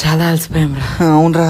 చాలా అలసిపోయాం రా. అవునరా.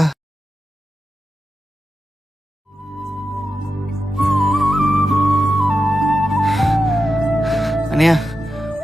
అనియా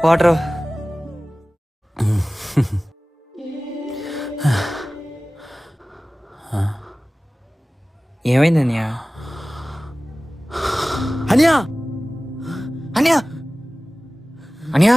వాటర్. ఏమైంది అన్యా? అనియా! అనియా! అనియా!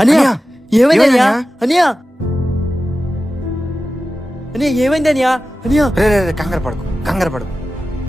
అనియా! ఏమైంది అన్యా? అనియా? అనియా ఏమైంది అన్యా? అనియా. రే రే రే కంగారు పడుకు కంగారు పడుకు.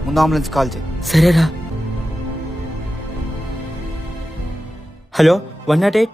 ముందు అంబులెన్స్ కాల్ చేయి. సరేరా. Hello one nought eight.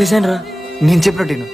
చేశాను రా నేను చెప్పినట్టు విను.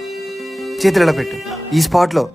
చేతులు ఇలా పెట్టు. ఈ స్పాట్లో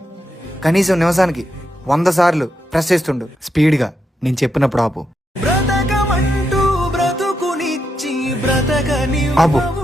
కనీసం నిమిషానికి వంద సార్లు ప్రెస్ చేస్తుండు. స్పీడ్గా నేను చెప్పినప్పుడు ఆపు. బ్రతకమంటూ బ్రతుకునిచ్చి బ్రతకని ఆపు.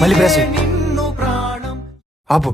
మళ్ళీ ప్రెస్ ఆపు.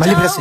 మళ్ళీ ప్రెస్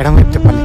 ఎడమ వైపు చెప్పాలి